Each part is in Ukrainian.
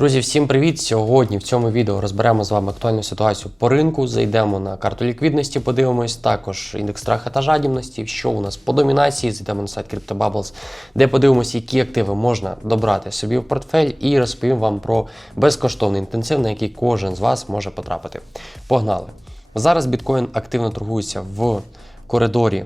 Друзі, всім привіт! Сьогодні в цьому відео розберемо з вами актуальну ситуацію по ринку. Зайдемо на карту ліквідності, подивимось також індекс страха та жадібності, що у нас по домінації. Зайдемо на сайт CryptoBubbles, де подивимося, які активи можна добрати собі в портфель, і розповім вам про безкоштовний інтенсив, на який кожен з вас може потрапити. Погнали! Зараз біткоін активно торгується в коридорі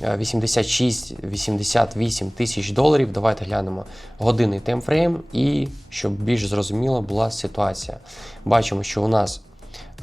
86-88 тисяч доларів. Давайте глянемо годинний таймфрейм і щоб більш зрозуміла була ситуація. Бачимо, що у нас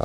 е,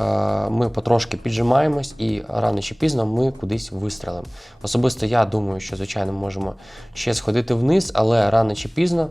ми потрошки піджимаємось і рано чи пізно ми кудись вистрелимо. Особисто я думаю, що звичайно можемо ще сходити вниз, але рано чи пізно.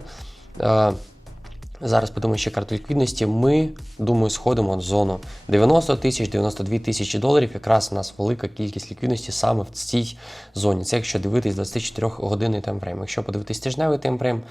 Зараз подумаю ще карту ліквідності. Ми, думаю, сходимо в зону 90 тисяч, 92 тисячі доларів. Якраз у нас велика кількість ліквідності саме в цій зоні. Це якщо дивитись 24 годинний таймфрейм. Якщо подивитись тижневий таймфрейм,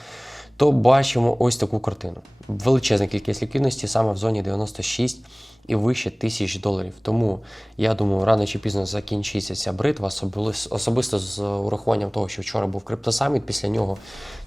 то бачимо ось таку картину. Величезна кількість ліквідності саме в зоні 96 і вище тисяч доларів. Тому я думаю, рано чи пізно закінчиться ця бритва, особисто з урахуванням того, що вчора був криптосаміт. Після нього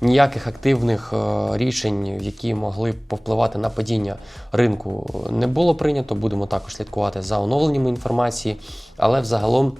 ніяких активних е, рішень, які могли б повпливати на падіння ринку, не було прийнято. Будемо також слідкувати за оновленнями інформації, але взагалом.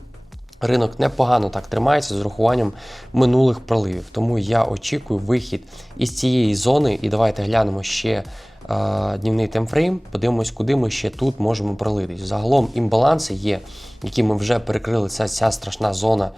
Ринок непогано так тримається з урахуванням минулих проливів. Тому я очікую вихід із цієї зони. І давайте глянемо ще е, днівний таймфрейм, подивимось, куди ми ще тут можемо пролитись. Загалом імбаланси є, які ми вже перекрили. Це ця страшна зона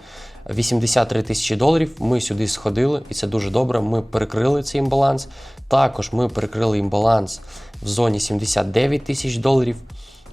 83 тисячі доларів. Ми сюди сходили, і це дуже добре. Ми перекрили цей імбаланс. Також ми перекрили імбаланс в зоні 79 тисяч доларів.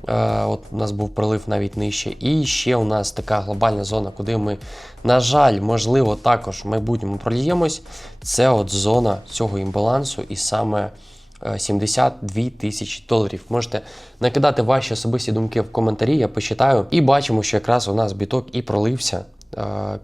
Е, От у нас був пролив навіть нижче. І ще у нас така глобальна зона, куди ми, на жаль, можливо, також в майбутньому прольємось. Це от зона цього імбалансу, і саме е, 72 тисячі доларів. Можете накидати ваші особисті думки в коментарі, я почитаю. І бачимо, що якраз у нас біток і пролився.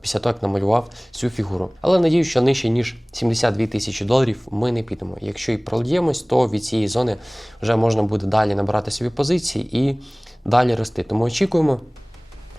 Після того, як намалював цю фігуру. Але надію, що нижче, ніж 72 тисячі доларів, ми не підемо. Якщо і прол'ємось, то від цієї зони вже можна буде далі набирати собі позиції і далі рости. Тому очікуємо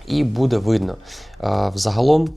і буде видно. Взагалом,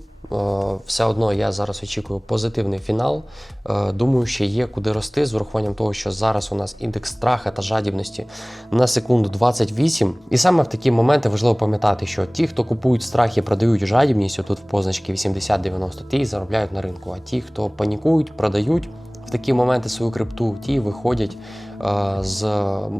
все одно я зараз очікую позитивний фінал. Е, Думаю, що є куди рости з урахуванням того, що зараз у нас індекс страха та жадібності на секунду 28. І саме в такі моменти важливо пам'ятати, що ті, хто купують страх і продають жадібність, тут в позначці 80-90, ті заробляють на ринку. А ті, хто панікують, продають. В такі моменти свою крипту ті виходять е, з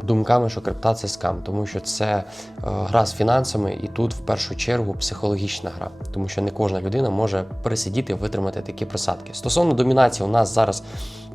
думками, що крипта це скам, тому що це е, гра з фінансами, і тут в першу чергу психологічна гра, тому що не кожна людина може пересидіти, витримати такі просадки. Стосовно домінації, у нас зараз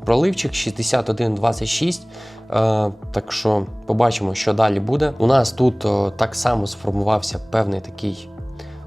проливчик 61-26, е, так що побачимо, що далі буде. У нас тут е, так само сформувався певний такий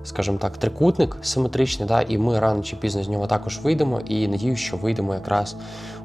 скажімо так, трикутник симетричний, да, і ми рано чи пізно з нього також вийдемо. І надію, що вийдемо якраз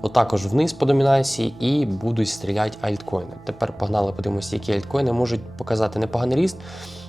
отакож вниз по домінації і будуть стріляти альткоїни. Тепер погнали, подивимося, які альткоїни можуть показати непоганий ріст.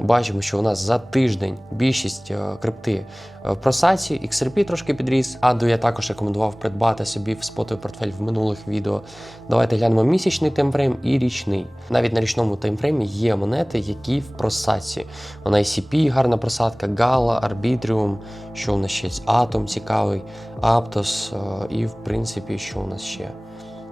Бачимо, що у нас за тиждень більшість е, крипти е, в просаці, XRP трошки підріс. Аду я також рекомендував придбати собі в спотовий портфель в минулих відео. Давайте глянемо місячний таймфрейм і річний. Навіть на річному таймфреймі є монети, які в просадці. Вона ICP, гарна просадка, Gala, Arbitrium, що у нас ще Atom цікавий, Aptos е, і в принципі, що у нас ще.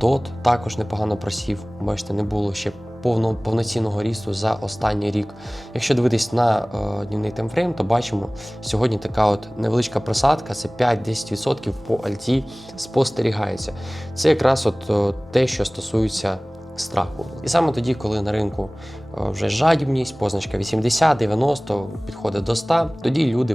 DOT також непогано просів. Бачите, не було ще повно, повноцінного рісту за останній рік. Якщо дивитись на е, днівний таймфрейм, то бачимо сьогодні така от невеличка просадка, це 5-10% по альті спостерігається. Це якраз от е, те, що стосується страху. І саме тоді, коли на ринку е, вже жадібність, позначка 80-90 підходить до 100, тоді люди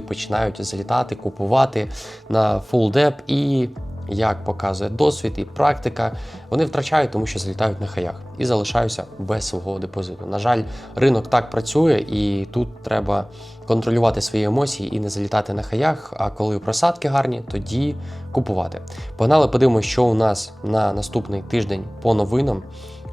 починають залітати, купувати на full деп і як показує досвід і практика, вони втрачають, тому що залітають на хаях і залишаються без свого депозиту. На жаль, ринок так працює, і тут треба контролювати свої емоції і не залітати на хаях. А коли просадки гарні, тоді купувати. Погнали, подивимося, що у нас на наступний тиждень по новинам.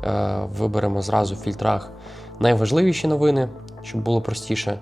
Е, Виберемо зразу в фільтрах найважливіші новини, щоб було простіше.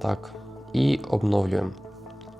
Так, і обновлюємо.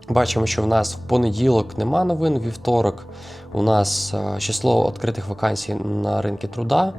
Бачимо, що в нас в понеділок нема новин, вівторок у нас е, число відкритих вакансій на ринку труда,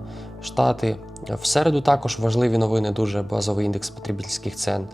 штати. В середу також важливі новини, дуже базовий індекс потребительських цен.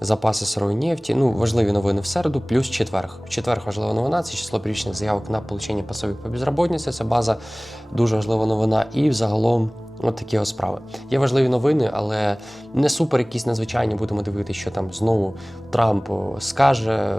запаси сирої нефті. Ну, важливі новини в середу, плюс четверг. В четверг важлива новина це число первічних заявок на отримання пособі по безробітниці. Це база дуже важлива новина. І взагалом. От такі ось справи. Є важливі новини, але не супер якісь надзвичайні. Будемо дивитися, що там знову Трамп скаже,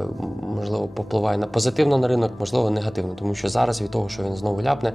можливо, попливає на позитивно на ринок, можливо, негативно. Тому що зараз від того, що він знову ляпне,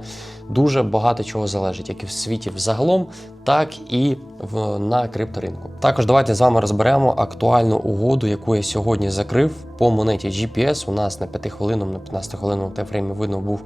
дуже багато чого залежить, як і в світі взагалом, так і в, на крипторинку. Також давайте з вами розберемо актуальну угоду, яку я сьогодні закрив по монеті GPS. У нас на 5 хвилинному, на 15 хвилинному таймфреймі видно був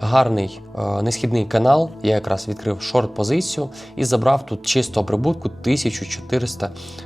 гарний е, несхідний канал. Я якраз відкрив шорт позицію і забрав тут чистого прибутку 1400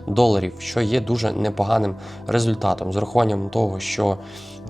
доларів, що є дуже непоганим результатом з урахуванням того, що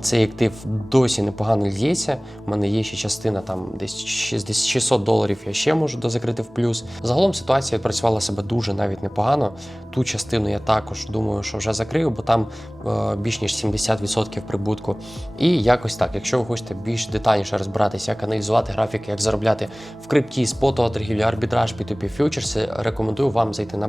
цей актив досі непогано лється. У мене є ще частина там десь 60 600 доларів. Я ще можу дозакрити в плюс. Загалом ситуація відпрацювала себе дуже навіть непогано. Ту частину я також думаю, що вже закрию, бо там е, більш ніж 70% прибутку. І якось так, якщо ви хочете більш детальніше розбиратися, як аналізувати графіки, як заробляти в крипті, спотова торгівлі, арбітраж, P2P фьючерси, рекомендую вам зайти на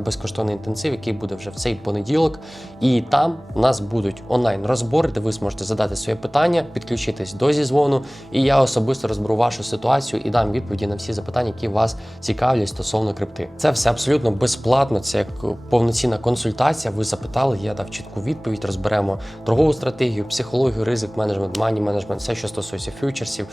безкоштовний інтенсив, який буде вже в цей понеділок. І там у нас будуть онлайн розбори, де ви зможете задати своє питання, підключитись до зізвону, і я особисто розберу вашу ситуацію і дам відповіді на всі запитання, які вас цікавлять стосовно крипти. Це все абсолютно безплатно. Це як повноцінна консультація. Ви запитали, я дав чітку відповідь. Розберемо торгову стратегію, психологію, ризик, менеджмент, мані менеджмент, все, що стосується фьючерсів,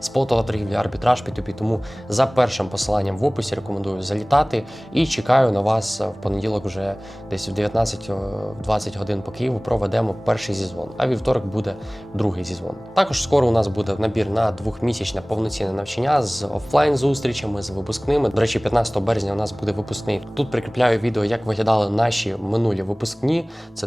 спотова торгівля, арбітраж, P2P. Тому за першим посиланням в описі рекомендую залітати і чекаю на вас в понеділок, вже десь в 19-20 годин по Києву. Проведемо перший зізвон. А вівторок буде другий зізвон. Також скоро у нас буде набір на двохмісячне повноцінне навчання з офлайн зустрічами, з випускними. До речі, 15 березня у нас буде випускний. Тут прикріпляю відео, як виглядали наші минулі випускні. Це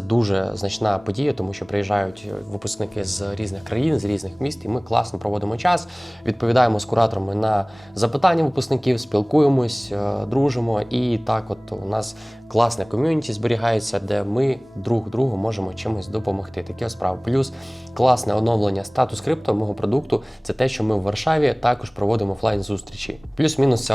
дуже значна подія, тому що приїжджають випускники з різних країн, з різних міст, і ми класно проводимо час. Відповідаємо з кураторами на запитання випускників, спілкуємось, е, дружимо. І так, от у нас класне ком'юніті зберігається, де ми друг другу можемо чимось допомогти. Такі справи. Плюс класне оновлення статус крипто мого продукту. Це те, що ми в Варшаві також проводимо офлайн зустрічі. Плюс-мінус це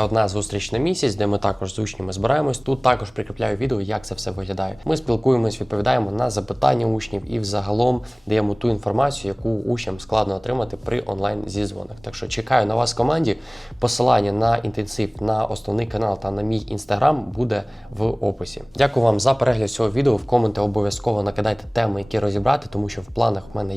одна зустріч на місяць, де ми також з учнями збираємось. Тут також прикріпляю відео, як це все виглядає. Ми спілкуємось, відповідаємо на запитання учнів і взагалом даємо ту інформацію, яку учням складно отримати при онлайн зізвонах. Так що чекаю на вас в команді. Посилання на інтенсив на основний канал та на мій інстаграм буде в описі. Дякую вам за перегляд цього відео. В коменти обов'язково накидайте теми, які розібрати, тому що в планах в мене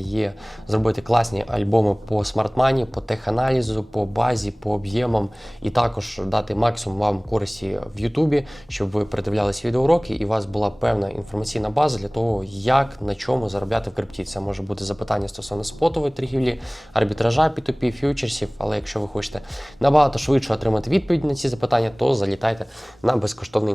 є зробити класні альбоми по смартмані, по теханалізу, по базі, по об'ємам, і також дати максимум вам користі в Ютубі, щоб ви придивлялись відеоуроки і у вас була певна інформаційна база для того, як на чому заробляти в крипті. Це може бути запитання стосовно спотової торгівлі, арбітража, P2P, фьючерсів. Але якщо ви хочете набагато швидше отримати відповідь на ці запитання, то залітайте на безкоштовний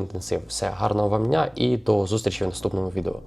інтенсив. Все гарного вам дня і до зустрічі в наступному відео.